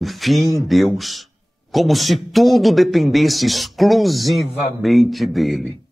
Confie em Deus, como se tudo dependesse exclusivamente dele.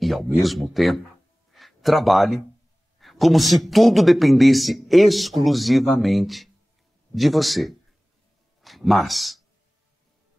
E, ao mesmo tempo, trabalhe como se tudo dependesse exclusivamente de você. Mas,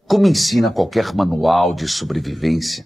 como ensina qualquer manual de sobrevivência,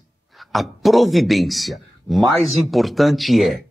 a providência mais importante é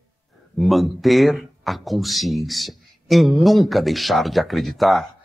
manter a consciência e nunca deixar de acreditar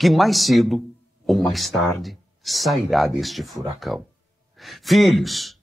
que mais cedo ou mais tarde sairá deste furacão. Filhos,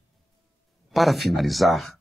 para finalizar,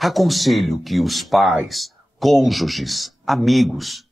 aconselho que os pais, cônjuges, amigos,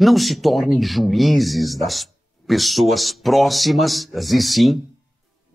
não se tornem juízes das pessoas próximas, e sim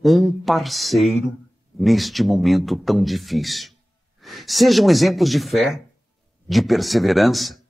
um parceiro neste momento tão difícil. Sejam exemplos de fé, de perseverança,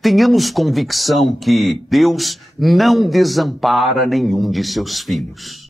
Tenhamos convicção que Deus não desampara nenhum de seus filhos.